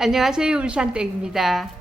안녕하세요 울산댁입니다.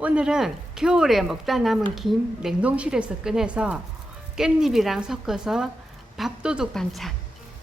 오늘은 겨울에 먹다 남은 김 냉동실에서 꺼내서 깻잎이랑 섞어서 밥도둑 반찬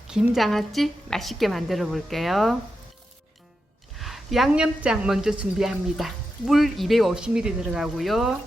김장아찌 맛있게 만들어 볼게요. 양념장 먼저 준비합니다. 물 250ml 들어가고요.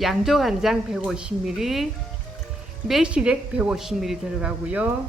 양조간장 150ml, 매실액 150ml 들어가고요.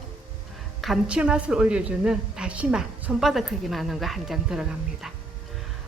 감칠맛을 올려주는 다시마 손바닥 크기만 한 거 한 장 들어갑니다.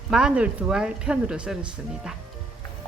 마늘 두 알 편으로 썰었습니다.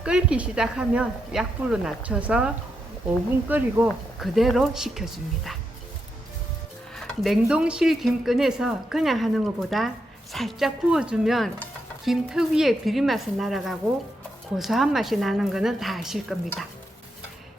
끓기 시작하면 약불로 낮춰서 5분 끓이고 그대로 식혀줍니다. 냉동실 김 꺼내서 그냥 하는 것보다 살짝 구워주면 김 특유의 비린맛이 날아가고 고소한 맛이 나는 것은 다 아실 겁니다.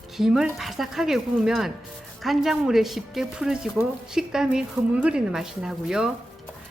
김을 바삭하게 구우면 간장물에 쉽게 풀어지고 식감이 흐물거리는 맛이 나고요.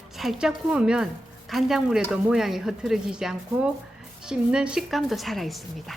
살짝 구우면 간장물에도 모양이 흐트러지지 않고 씹는 식감도 살아 있습니다.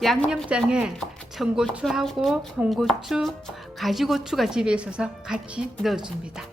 양념장에 청고추하고 홍고추, 가지고추가 집에 있어서 같이 넣어줍니다.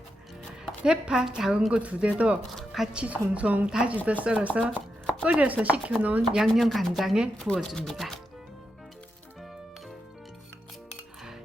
대파 작은 거 두 대도 같이 송송 다지듯 썰어서 끓여서 식혀놓은 양념 간장에 부어줍니다.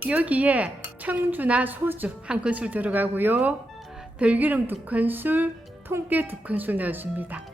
여기에 청주나 소주 한 큰술 들어가고요. 들기름 두 큰술, 통깨 두 큰술 넣어줍니다.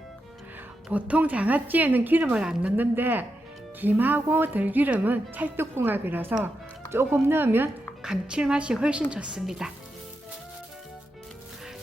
보통 장아찌에는 기름을 안 넣는데 김하고 들기름은 찰떡궁합이라서 조금 넣으면 감칠맛이 훨씬 좋습니다.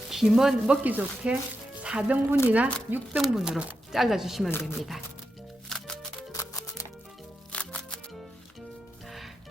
김은 먹기 좋게 4등분이나 6등분으로 잘라주시면 됩니다.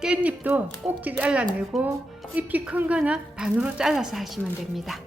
깻잎도 꼭지 잘라내고 잎이 큰 거는 반으로 잘라서 하시면 됩니다.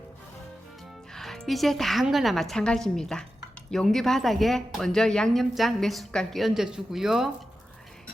이제 다 한 거나 마찬가지입니다. 용기 바닥에 먼저 양념장 몇 숟갈 끼얹어 주고요.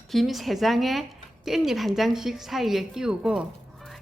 김 3장에 깻잎 한 장씩 사이에 끼우고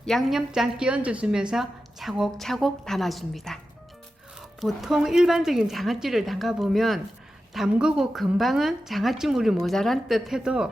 양념장 끼얹어 주면서 차곡차곡 담아줍니다. 보통 일반적인 장아찌를 담가보면 담그고 금방은 장아찌 물이 모자란 듯 해도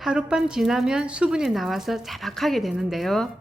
하룻밤 지나면 수분이 나와서 자박하게 되는데요.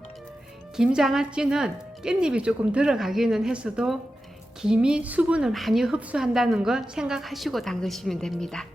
김장아찌는 깻잎이 조금 들어가기는 했어도 김이 수분을 많이 흡수한다는 걸 생각하시고 담그시면 됩니다.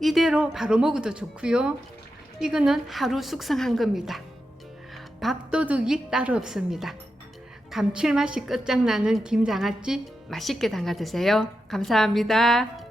이대로 바로 먹어도 좋고요. 이거는 하루 숙성한 겁니다. 밥도둑이 따로 없습니다. 감칠맛이 끝장나는 김장아찌 맛있게 담가 드세요. 감사합니다.